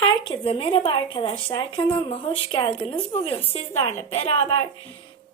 Herkese merhaba arkadaşlar. Kanalıma hoş geldiniz. Bugün sizlerle beraber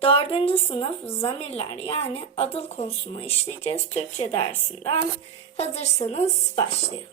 4. sınıf zamirler yani adıl konusunu işleyeceğiz. Türkçe dersinden hazırsanız başlayalım.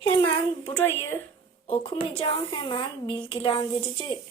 Hemen burayı okumayacağım. Hemen bilgilendirici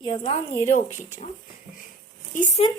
yazan yeri okuyacağım. İsim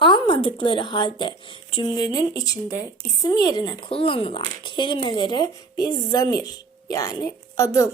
almadıkları halde cümlenin içinde isim yerine kullanılan kelimelere biz zamir yani adıl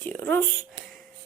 diyoruz.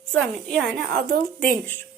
Zamir yani adıl denir.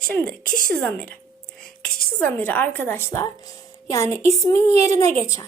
Şimdi kişi zamiri. Kişi zamiri arkadaşlar yani ismin yerine geçen.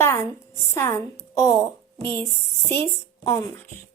Ben, sen, o, biz, siz, onlar.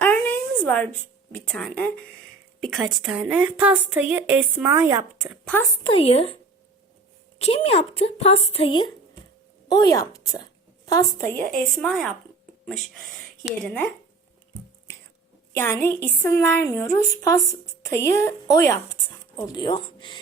Örneğimiz var bir tane. Birkaç tane. Pastayı Esma yaptı. Pastayı kim yaptı? Pastayı o yaptı. Pastayı Esma yapmış yerine. Yani isim vermiyoruz. Pastayı o yaptı oluyor.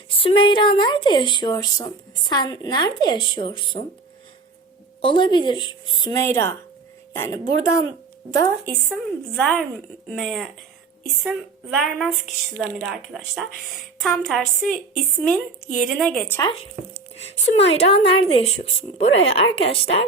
Sümeyra nerede yaşıyorsun? Sen nerede yaşıyorsun? Olabilir Sümeyra. Yani buradan da isim vermeye isim vermez kişi zamiri arkadaşlar. Tam tersi ismin yerine geçer. Sümeyra nerede yaşıyorsun? Buraya arkadaşlar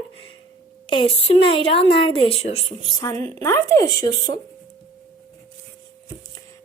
e, Sümeyra nerede yaşıyorsun? Sen nerede yaşıyorsun?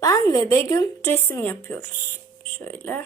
Ben ve Begüm resim yapıyoruz. Şöyle.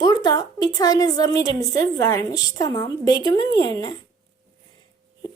Burada bir tane zamirimizi vermiş. Tamam. Begüm'ün yerine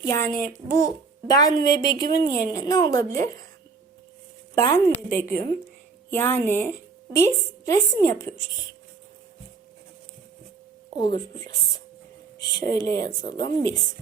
yani bu ben ve Begüm'ün yerine ne olabilir? Ben ve Begüm yani biz resim yapıyoruz. Olur burası. Şöyle yazalım biz.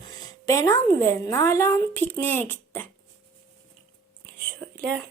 Benan ve Nalan pikniğe gitti. Şöyle.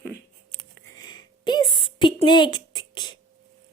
Biz pikniğe gittik.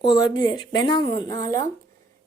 Olabilir. Benan ve Nalan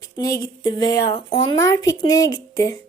pikniğe gitti veya onlar pikniğe gitti.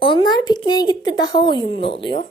Onlar pikniğe gitti daha uyumlu oluyor.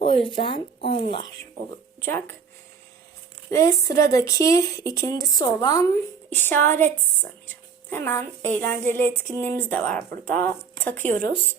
O yüzden onlar olacak. Ve sıradaki ikincisi olan işaret zamiri. Hemen eğlenceli etkinliğimiz de var burada. Takıyoruz.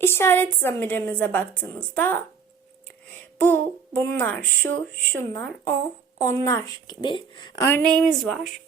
İşaret zamirimize baktığımızda bu, bunlar, şu, şunlar, o, onlar gibi örneğimiz var.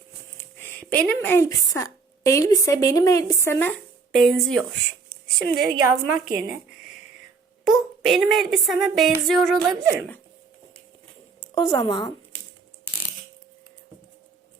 Benim elbise, elbise benim elbiseme benziyor. Şimdi yazmak yerine bu benim elbiseme benziyor olabilir mi? O zaman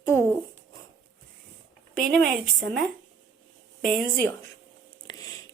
bu benim elbiseme benziyor.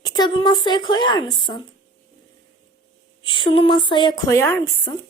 Kitabı masaya koyar mısın? Şunu masaya koyar mısın?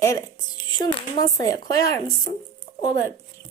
Evet, şunu masaya koyar mısın? Olabilir.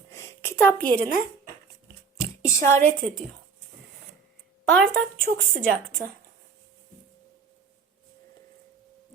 Kitap yerine işaret ediyor. Bardak çok sıcaktı.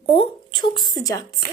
O çok sıcaktı.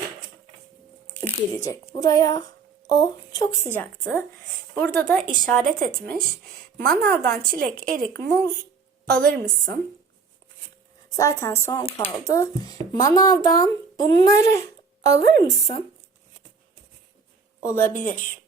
Gelecek buraya. O çok sıcaktı. Burada da işaret etmiş. Manavdan çilek, erik, muz alır mısın? Zaten son kaldı. Manavdan bunları alır mısın? Olabilir.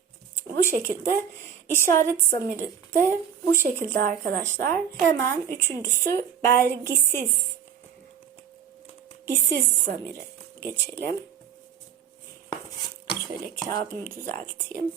Bu şekilde işaret zamiri de bu şekilde arkadaşlar. Hemen üçüncüsü belgisiz. Gisiz zamiri geçelim. Şöyle kağıdımı düzelteyim.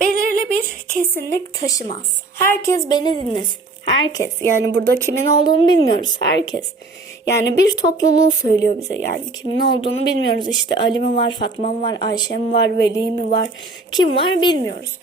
Belirli bir kesinlik taşımaz. Herkes beni dinlesin. Herkes. Yani burada kimin olduğunu bilmiyoruz. Herkes. Yani bir topluluğu söylüyor bize. Yani kimin olduğunu bilmiyoruz. İşte Ali mi var, Fatma mı var, Ayşe mi var, Veli mi var, kim var bilmiyoruz.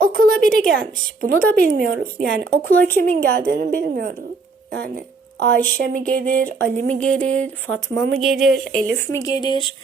Okula biri gelmiş. Bunu da bilmiyoruz. Yani okula kimin geldiğini bilmiyoruz. Yani Ayşe mi gelir, Ali mi gelir, Fatma mı gelir, Elif mi gelir?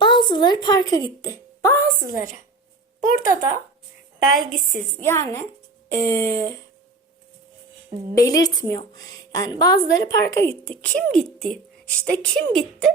Bazıları parka gitti. Bazıları. Burada da belgisiz yani ee, belirtmiyor. Yani bazıları parka gitti. Kim gitti? İşte kim gitti?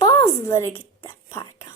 Bazıları gitti parka.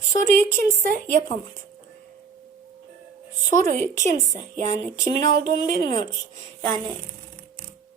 Soruyu kimse yapamadı. Soruyu kimse yani kimin olduğunu bilmiyoruz. Yani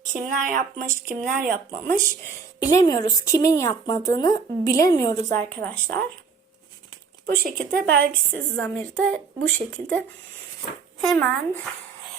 kimler yapmış, kimler yapmamış bilemiyoruz. Kimin yapmadığını bilemiyoruz arkadaşlar. Bu şekilde belgisiz zamir de bu şekilde hemen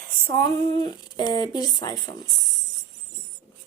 son e, bir sayfamız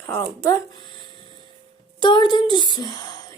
kaldı. Dördüncüsü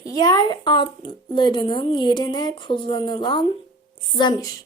yer adlarının yerine kullanılan zamir.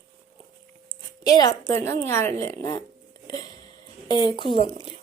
Yer adlarının yerlerine e, kullanılıyor.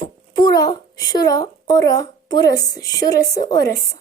Bu- Bura, şura, ora, burası, şurası, orası.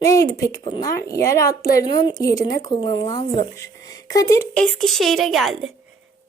Neydi peki bunlar? Yer adlarının yerine kullanılan zamir. Kadir Eskişehir'e geldi.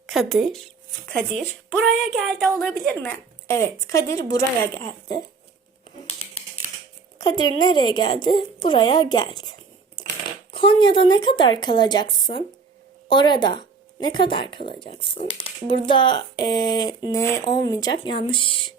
Kadir, Kadir buraya geldi olabilir mi? Evet, Kadir buraya geldi. Kadir nereye geldi? Buraya geldi. Konya'da ne kadar kalacaksın? Orada. Ne kadar kalacaksın? Burada eee, ne olmayacak? Yanlış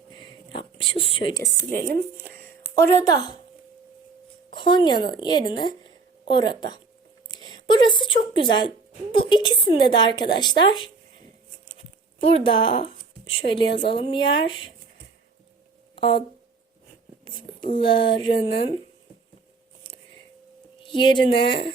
yapmışız. Şöyle silelim. Orada. Konya'nın yerine orada. Burası çok güzel. Bu ikisinde de arkadaşlar burada şöyle yazalım yer adlarının yerine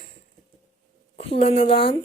kullanılan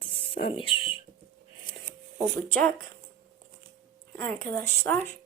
zamir olacak arkadaşlar.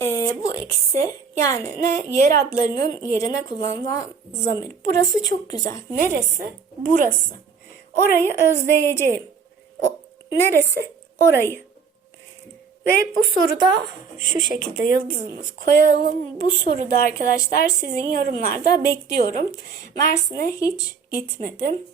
Ee, bu ikisi yani ne yer adlarının yerine kullanılan zamir. Burası çok güzel. Neresi? Burası. Orayı özleyeceğim. O, neresi? Orayı. Ve bu soruda şu şekilde yıldızımız koyalım. Bu soruda arkadaşlar sizin yorumlarda bekliyorum. Mersin'e hiç gitmedim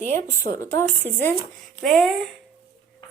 diye bu soruda sizin ve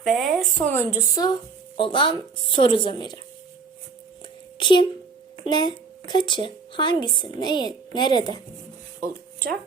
ve sonuncusu olan soru zamiri. Kim, ne, kaçı, hangisi, neyi, nerede olacak?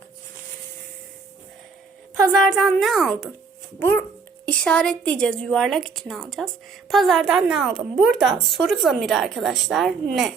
Pazardan ne aldın? Bu işaretleyeceğiz, yuvarlak için alacağız. Pazardan ne aldın? Burada soru zamiri arkadaşlar ne?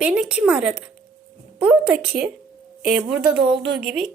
Beni kim aradı? Buradaki, e, burada da olduğu gibi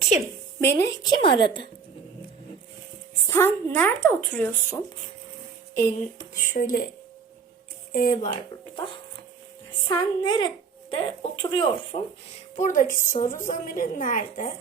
kim? Beni kim aradı? Sen nerede oturuyorsun? El, şöyle e var burada. Sen nerede oturuyorsun? Buradaki soru zamiri nerede?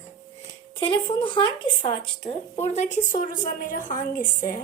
Telefonu hangisi açtı? Buradaki soru zamiri hangisi?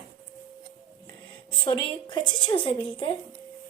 Soruyu kaçı çözebildi?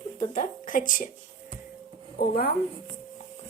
Burada da kaçı olan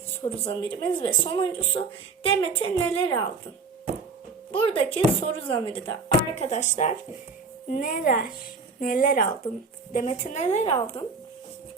soru zamirimiz ve sonuncusu Demet'e neler aldın? Buradaki soru zamiri de arkadaşlar neler neler aldın? Demet'e neler aldın?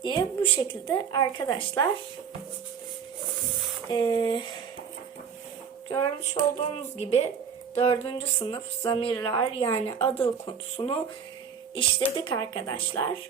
diye bu şekilde arkadaşlar eee, görmüş olduğunuz gibi dördüncü sınıf zamirler yani adıl konusunu işledik arkadaşlar.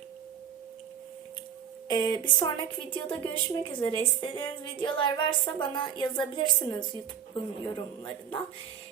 Ee, bir sonraki videoda görüşmek üzere. İstediğiniz videolar varsa bana yazabilirsiniz YouTube'un yorumlarına.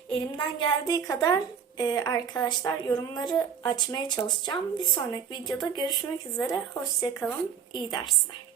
Elimden geldiği kadar e, arkadaşlar yorumları açmaya çalışacağım. Bir sonraki videoda görüşmek üzere. Hoşçakalın. İyi dersler.